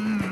Mm.